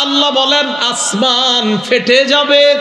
আল্লাহ বলেন, আসমান ফেটে যাবে।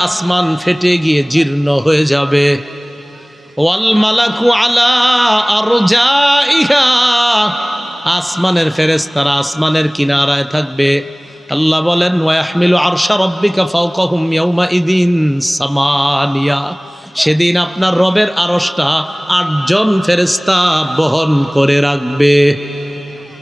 আসমান ফেটে গিয়ে জীর্ণ হয়ে যাবে। আসমানের ফেরেশতারা আসমানের কিনারায় থাকবে। আল্লাহ বলেন ইদিন সামানিয়া। সেদিন আপনার রবের আরশটা আটজন ফেরেশতা বহন করে রাখবে।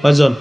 কয়জন?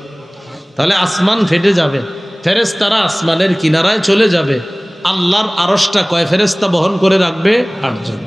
তাহলে আসমান ফেটে যাবে, ফেরেশতারা আসমানের কিনারায় চলে যাবে। আল্লাহর আরশটা কয় ফেরেশতা বহন করে রাখবে? আটজন।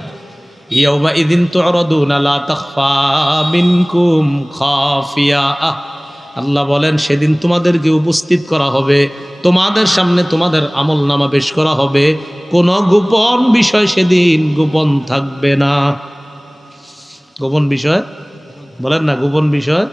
মিনকুম খাফিয়া। আল্লাহ বলেন, সেদিন তোমাদেরকে উপস্থিত করা হবে, তোমাদের সামনে তোমাদের আমল নামা পেশ করা হবে। কোনো গোপন বিষয় সেদিন গোপন থাকবে না। গোপন বিষয়? বলেন না, গোপন বিষয়?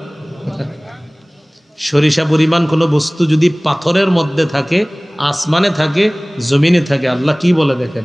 সরিষা পরিমাণ কোনো বস্তু যদি পাথরের মধ্যে থাকে, আসমানে থাকে, জমিনে থাকে, আল্লাহ কি বলে দেখেন?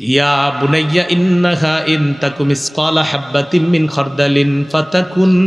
ইয়া ইন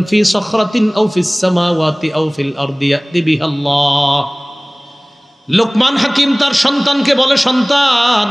ফি লোকমান হাকিম তার সন্তানকে বলে সন্তান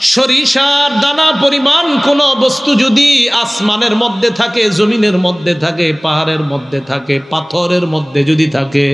সরিষার দানা পরিমাণ কোন বস্তু যদি আসমানের মধ্যে থাকে জমিনের মধ্যে থাকে পাহাড়ের মধ্যে থাকে পাথরের মধ্যে যদি থাকে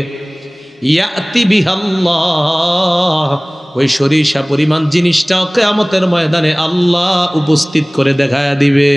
ইয়াতি বিহাল্লাহ। ওই সরিষা পরিমাণ জিনিসটাও কেয়ামতের ময়দানে আল্লাহ উপস্থিত করে দেখায়া দিবে।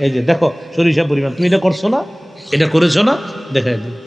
এই যে দেখো সরিষা পরিমাণ তুমি এটা করছ না? এটা করেছ না? দেখায় দিবে।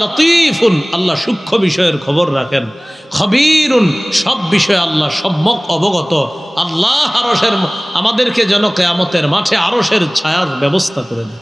লতিফুন। আল্লাহ সূক্ষ্ম বিষয়ের খবর রাখেন। খবীরুন সব বিষয়ে আল্লাহ সম্যক অবগত। আল্লাহ আরশের আমাদেরকে যেন কেয়ামতের মাঠে আরশের ছায়ার ব্যবস্থা করে দেয়।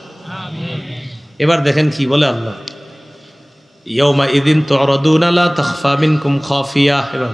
এবার দেখেন কি বলে আল্লাহ। ইয়ৌমা ইদিন তো খফিয়া। এবার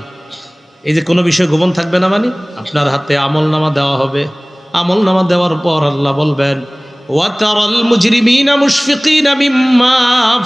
এই যে কোনো বিষয় গোপন থাকবে না মানে? আপনার হাতে আমল নামা দেওয়া হবে। আমল নামা দেওয়ার পর আল্লাহ বলবেন ওয়াতারাল মুজরিমিনা মুশফিকিনা মিম্মা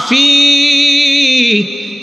ফি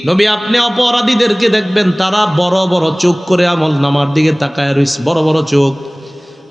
নবী, আপনি অপরাধীদেরকে দেখবেন, তারা বড় বড় চোখ করে আমল নামার দিকে তাকায় রইছে, বড় বড় চোখ।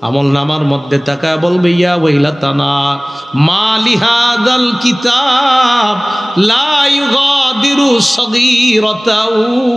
আমল নামার মধ্যে তাকায় বলবে, ইয়া ওয়াইলাতানা, মা লিহাদাল কিতাব, লা ইউগাদিরু সগীরাতাও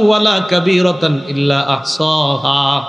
ওয়ালা কাবীরাতান ইল্লা আহসাহা।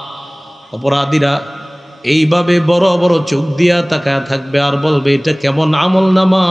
অপরাধীরা এইভাবে বড় বড় চোখ দিয়া তাকায় থাকবে আর বলবে, এটা কেমন আমল নামা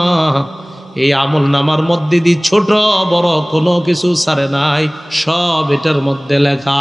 এই আমল নামার মধ্যে দিয়ে ছোট বড় কোনো কিছু ছাড়ে নাই, সব এটার মধ্যে লেখা।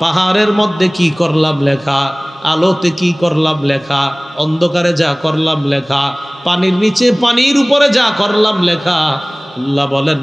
পাহাড়ের মধ্যে কি করলাম লেখা, আলোতে কি করলাম লেখা, অন্ধকারে যা করলাম লেখা, পানির নিচে পানির উপরে যা করলাম লেখা আল্লাহ বলেন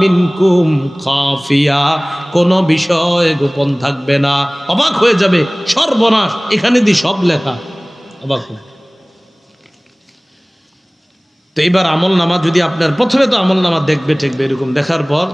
মিনকুম খাফিয়া। কোনো বিষয় গোপন থাকবে না। অবাক হয়ে যাবে, সর্বনাশ। এখানে দি সব লেখা। অবাক তো এবার আমল নামা যদি আপনার, প্রথমে তো আমল নামা দেখবে ঠেকবে এরকম দেখার পর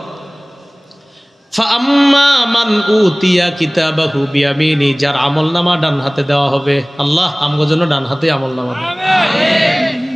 যার আমল নামা ডান হাতে দেওয়া হবে, আল্লাহ আমগো জন্য ডান হাতে আমল নামা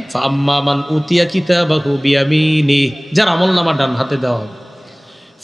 দেয় ফাম্মা মান উতিয়া কিতাবাহু বিয়ামিনি যার আমল নামা ডান হাতে দেওয়া হবে।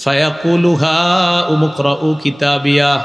ফায়াকুলু হা উমুকরাউ কিতাবিয়া।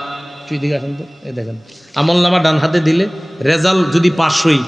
তুই দিকে আসেন তো, এই দেখেন, আমল নামা ডান হাতে দিলে রেজাল্ট যদি পাঁচশোই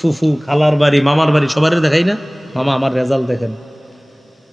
ফুফু, খালার বাড়ি, মামার বাড়ি সবার দেখাই না? মামা, আমার রেজাল্ট দেখেন।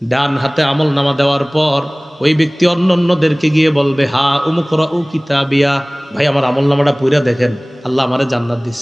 ডান হাতে আমল নামা দেওয়ার পর ওই ব্যক্তি অন্য অন্যদেরকে গিয়ে বলবে, হা উমুকরা উ কিতাবিয়া। ভাই, আমার আমল নামাটা পুইরা দেখেন, আল্লাহ আমারে জান্নাত দিস।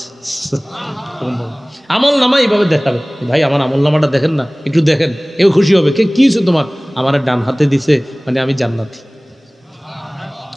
আমল নামা এইভাবে দেখাবে। ভাই, আমার আমল নামাটা দেখেন না, একটু দেখেন এও খুশি হবে? কে কি হয়েছে তোমার? আমার ডান হাতে দিছে মানে আমি জান্নাতি।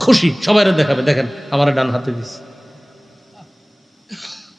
খুশি, সবাই দেখাবে, দেখেন, আমার ডান হাতে দিছে।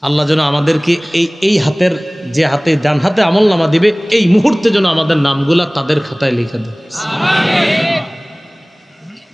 আল্লাহ যেন আমাদেরকে এই এই হাতের, যে হাতে ডান হাতে আমল নামা দিবে, এই মুহূর্তে যেন আমাদের নামগুলা তাদের খাতায় লিখে দেয়।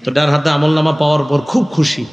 তো ডান হাতে আমল নামা পাওয়ার পর খুব খুশি।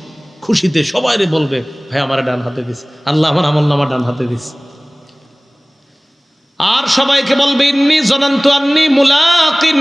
খুশিতে সবাই বলবে ভাই আমার ডান হাতে দিস। আল্লাহ আমার আমল নামা ডান হাতে দিস। আর সবাইকে বলবে ইন্নি জনান্তু আন্নি মুলাকিন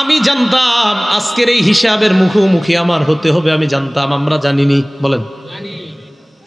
আমি জানতাম আজকের এই হিসাবের মুখোমুখি আমার হতে হবে আমি জানতাম আমরা জানিনি। বলেন।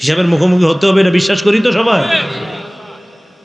হিসাবের মুখোমুখি হতে হবে না বিশ্বাস করি তো সবাই?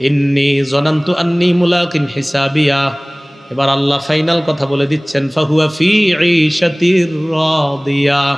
ইন্নি জনান্তু আন্নি মুলাকিন হিসাবিয়া। এবার আল্লাহ ফাইনাল কথা বলে দিচ্ছেন, ফাহুয়া ফি ঈশাতির রাদিয়া।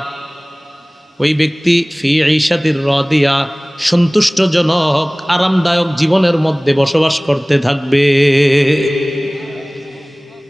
ওই ব্যক্তি ফি ঈশাতির রদিয়া, সন্তুষ্টজনক, আরামদায়ক জীবনের মধ্যে বসবাস করতে থাকবে।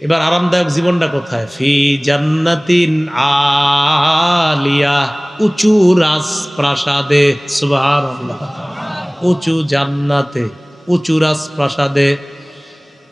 এবার আরামদায়ক জীবনটা কোথায়? ফি জান্নাতিন আলিয়া, উঁচু রাজপ্রাসাদে। সুবহানাল্লাহ। উঁচু জান্নাতে, উঁচু রাজপ্রাসাদে।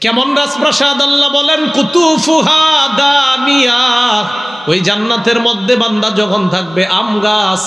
কেমন রাজপ্রাসাদ আল্লাহ বলেন, কুতুফুহা ওই জান্নাতের মধ্যে বান্দা যখন থাকবে, আম গাছ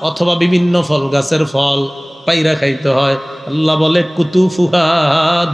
অথবা বিভিন্ন ফল, গাছের ফল পাইরা খাইতে হয়। আল্লাহ বলে, কুতুফুহা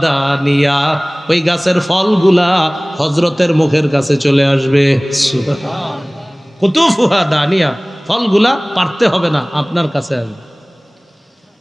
দানিয়া। ওই গাছের ফলগুলা হজরতের মুখের কাছে চলে আসবে। কুতুফুহা দানিয়া, ফলগুলা পারতে হবে না, আপনার কাছে আসবে।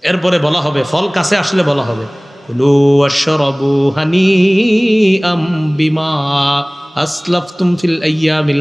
এরপরে বলা হবে, ফল কাছে আসলে বলা হবে।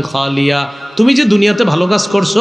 খালিয়া। তুমি যে দুনিয়াতে ভালো কাজ করছ,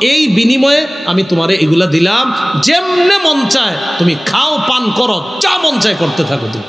এই বিনিময়ে আমি তোমারে এগুলা দিলাম। যেমনে মন চায়, তুমি খাও, পান করো, যা মন চায় করতে থাকো তুমি।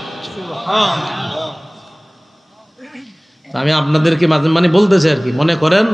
আমি আপনাদেরকে মাঝে মানে বলতেছি আর কি, মনে করেন,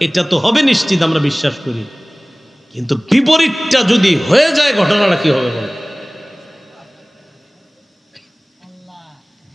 এটা তো হবে নিশ্চিত, আমরা বিশ্বাস করি। কিন্তু বিপরীতটা যদি হয়ে যায়, ঘটনাটা কি হবে বলে?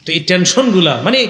তো এই টেনশনগুলা মানে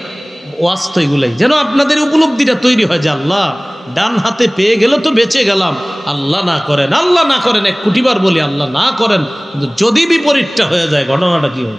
ওয়াজ তো এগুলাই। যেন আপনাদের উপলব্ধিটা তৈরি হয় যে আল্লাহ, ডান হাতে পেয়ে গেলে তো বেঁচে গেলাম। আল্লাহ না করেন, আল্লাহ না করেন, এক কুটিবার বলি, আল্লাহ না করেন, কিন্তু যদি বিপরীতটা হয়ে যায়, ঘটনাটা কি হবে?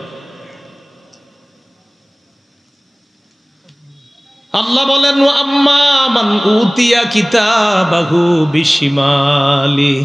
আল্লাহ বলেন, "ওয়া আম্মা মান উতিয়া কিতাবাহু বিশিমালি।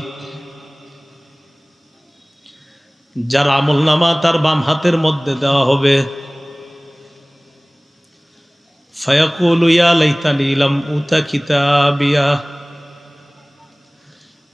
যার আমল নামা তার বাম হাতের মধ্যে দেওয়া হবে।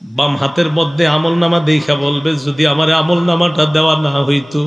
বাম হাতের মধ্যে আমল নামা দেখা বলবে, যদি আমার আমল নামাটা দেওয়া না হইতো।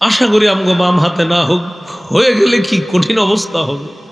আশা করি আমগো বাম হাতে না হোক, হয়ে গেলে কি কঠিন অবস্থা হবে?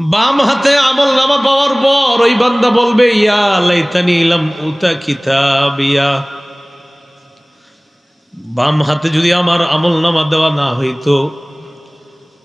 বাম হাতে আমল নামা পাওয়ার পর ওই বান্দা বলবে, ইয়া লাইতানি ইলাম উতা কিতাবিয়া। বাম হাতে যদি আমার আমল নামা দেওয়া না হইতো,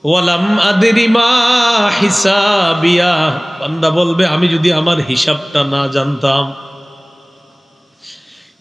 ওয়ালাম আদেরিমা হিসাবিয়া। বান্দা বলবে, আমি যদি আমার হিসাবটা না জানতাম।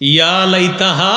ইয়া লাইতাহা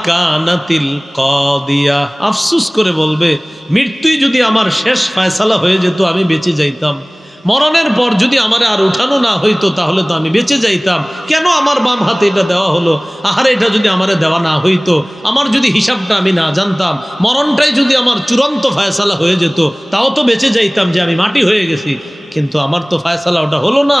কানাতিল কদিয়া। আফসুস করে বলবে, মৃত্যুই যদি আমার শেষ ফয়সালা হয়ে যেত, আমি বেঁচে যাইতাম। মরণের পর যদি আমার আর উঠানো না হইতো, তাহলে তো আমি বেঁচে যাইতাম। কেন আমার বাম হাতে এটা দেওয়া হলো? আহারে, এটা যদি আমারে দেওয়া না হইতো, আমার যদি হিসাবটা আমি না জানতাম, মরণটাই যদি আমার চূড়ান্ত ফায়সালা হয়ে যেত, তাও তো বেঁচে যাইতাম যে আমি মাটি হয়ে গেছি। কিন্তু আমার তো ফায়সালা ওটা হলো না,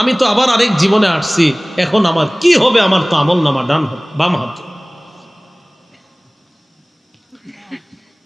আমি তো আবার আরেক জীবনে আসছি। এখন আমার কি হবে? আমার তো আমল নামা ডান বাম হাত।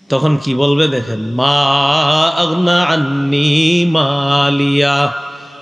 তখন কি বলবে দেখেন, মা আন্নি মালিয়া।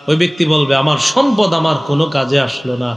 ওই ব্যক্তি বলবে, আমার সম্পদ আমার কোনো কাজে আসলো না।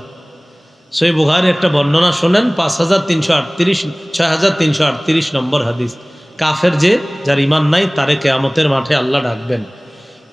সই বুহার একটা বর্ণনা শোনেন, পাঁচ হাজার তিনশো আটত্রিশ, ছয় হাজার তিনশো আটত্রিশ নম্বর হাদিস। কাফের যে, যার ইমান নাই, তারে কেয়ামতের মাঠে আল্লাহ ডাকবেন।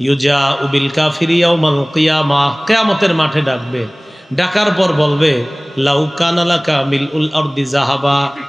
ইউজা উবিল কাফিরিয়াও মাল কিয়ামা, কেয়ামতের মাঠে ডাকবে। ডাকার পর বলবে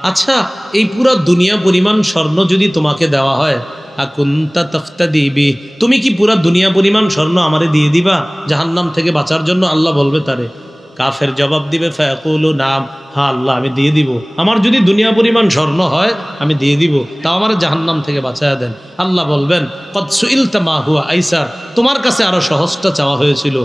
আচ্ছা এই পুরো দুনিয়া পরিমাণ স্বর্ণ যদি তোমাকে দেওয়া হয়, আকুন্তা তফতা দিবি তুমি কি পুরা দুনিয়া পরিমাণ স্বর্ণ আমারে দিয়ে দিবা, জাহান্নাম থেকে বাঁচার জন্য আল্লাহ বলবে তারে? কাফের জবাব দিবে, ফায়াকুলু, নাম হ্যাঁ আল্লাহ, আমি দিয়ে দিব। আমার যদি দুনিয়া পরিমাণ স্বর্ণ হয়, আমি দিয়ে দিব। তাও আমার জাহান্নাম থেকে বাঁচায়া দেন। আল্লাহ বলবেন কৎসুইল তামা হুয়া আইসার, তোমার কাছে আরও সহজটা চাওয়া হয়েছিল।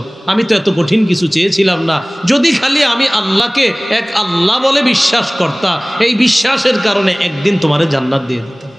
আমি তো এত কঠিন কিছু চেয়েছিলাম না। যদি খালি আমি আল্লাহকে এক আল্লাহ বলে বিশ্বাস করতাম এই বিশ্বাসের কারণে একদিন তোমারে জান্নাত দিয়ে দিতাম।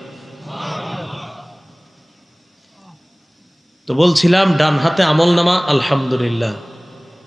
তো বলছিলাম, ডান হাতে আমল নামা আলহামদুলিল্লাহ।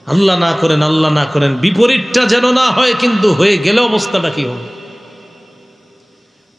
আল্লাহ না করেন, আল্লাহ না করেন, বিপরীতটা যেন না হয়, কিন্তু হয়ে গেলে অবস্থাটা কি হবে?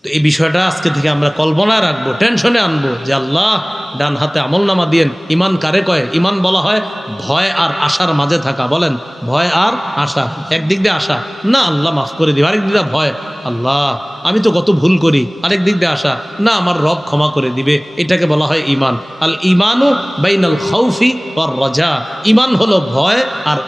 তো এই বিষয়টা আজকে থেকে আমরা কল্পনায় রাখব, টেনশনে আনব যে আল্লাহ ডান হাতে আমল নামা দিয়েন। ইমান কারে কয়? ইমান বলা হয় ভয় আর আশার মাঝে থাকা। বলেন, ভয় আর আশা, একদিক দিয়ে আশা। না, আল্লাহ মাফ করে দিব। আরেক দিক দিয়ে ভয়। আল্লাহ, আমি তো কত ভুল করি। আরেক দিক দিয়ে আসা, না, আমার রব ক্ষমা করে দিবে। এটাকে বলা হয় ইমান আল ইমানু বাইনাল খাউফি ওর রাজা। ইমান হলো ভয় আর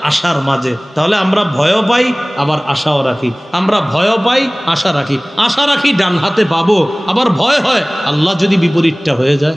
আশার মাঝে। তাহলে আমরা ভয়ও পাই, আবার আশাও রাখি। আমরা ভয়ও পাই, আশা রাখি। আশা রাখি ডান হাতে পাবো, আবার ভয় হয়, আল্লাহ যদি বিপরীতটা হয়ে যায়।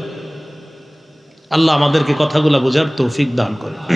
আল্লাহ আমাদেরকে কথাগুলো বোঝার তৌফিক দান করে।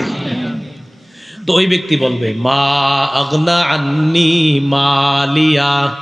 তো ওই ব্যক্তি বলবে, মা আগনা আন্নি মালিয়া।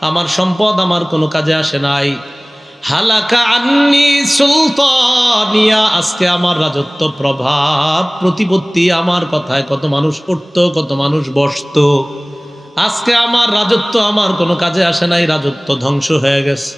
আমার সম্পদ আমার কোনো কাজে আসে নাই। হালাকা আন্নি সুলতানিয়া আজকে আমার রাজত্ব প্রভাব, প্রতিপত্তি আমার কথায় কত মানুষ উঠত কত মানুষ বসত। আজকে আমার রাজত্ব আমার কোনো কাজে আসে নাই, রাজত্ব ধ্বংস হয়ে গেছে।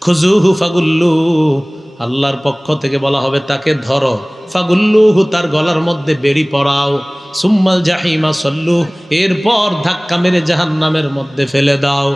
খুজুহু ফাগুল্লু, আল্লাহর পক্ষ থেকে বলা হবে তাকে ধরো। ফাগুল্লুহু, তার গলার মধ্যে বেড়ি পড়াও সুম্মাল জাহিমা সল্লু, এরপর ধাক্কা মেরে জাহান নামের মধ্যে ফেলে দাও।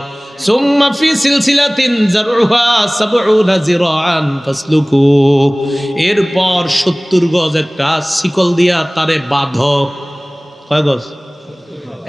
এরপর 70 গজ একটা শিকল দিয়া তারে বাঁধো। কয় গজ?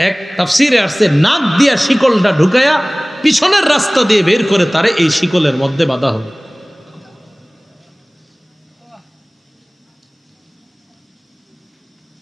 এক তাফসিরে আসছে, নাক দিয়া শিকলটা ঢুকায়া পিছনের রাস্তা দিয়ে বের করে তারে এই শিকলের মধ্যে বাঁধা হবে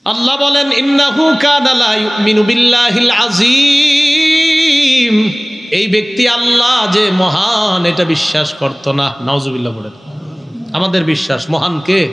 আল্লাহ বলেন, ইন্নাহু কানা লা ইউমিনু বিল্লাহিল আযীম। এই ব্যক্তি আল্লাহ যে মহান, এটা বিশ্বাস করত না। নাউজুবিল্লাহ বলেন। আমাদের বিশ্বাস, মহান কে?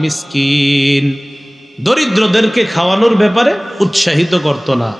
মিসকিন। দরিদ্রদেরকে খাওয়ানোর ব্যাপারে উৎসাহিত করত না।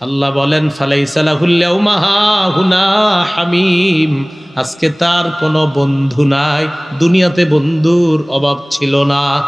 আল্লাহ বলেন ফালাইসালাহুল্লাউমাহুনা হামিম। আজকে তার কোনো বন্ধু নাই। দুনিয়াতে বন্ধুর অভাব ছিল না।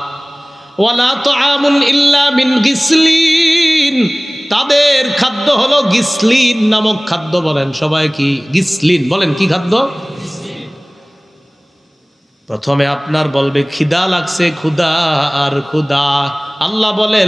ওয়ালা তাআমুন ইল্লা মিন গিসলিন। তাদের খাদ্য হলো গিসলিন নামক খাদ্য বলেন। সবাই কি গিসলিন? বলেন কি খাদ্য? প্রথমে আপনার বলবে, খিদা লাগছে খুদা আর খুদা আল্লাহ বলে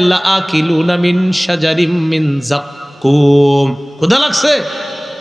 মিন শাজারিম মিন জাক্কুম। খুদা লাগছে?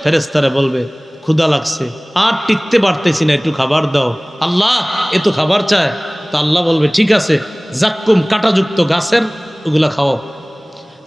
ফেরেশতারা বলবে ক্ষুদা লাগছে। আর টিকতে পারতেছি না, একটু খাবার দাও। আল্লাহ এ তো খাবার চায়? তা আল্লাহ বলবে, ঠিক আছে জাক্কুম কাটাযুক্ত গাছের, ওগুলা খাওয়াও।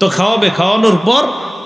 তো খাওয়াবে, খাওয়ানোর পর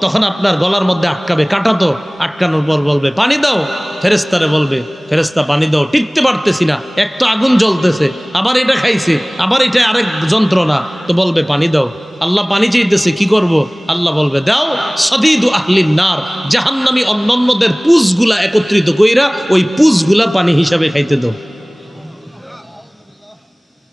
তখন আপনার গলার মধ্যে আটকাবে। কাটা তো আটকানোর পর বলবে, পানি দাও। ফেরেস্তারে বলবে ফেরেস্তা পানি দাও। টিকতে পারতেছি না, এক তো আগুন জ্বলতেছে, আবার এটা খাইছে, আবার এটা আরেক যন্ত্রণা। তো বলবে, পানি দাও। আল্লাহ পানি চাইতেছে, কি করব? আল্লাহ বলবে, দাও সদিদু আহলিন নার। জাহান্নামি অন্যান্যদের পুজগুলা একত্রিত কইরা ওই পুজগুলা পানি হিসাবে খাইতে দাও।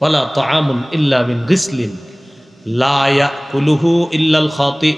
ওয়ালা তাআমুন ইল্লা মিন গিসলিন। লা ইয়াকুলুহু ইল্লাল খাতি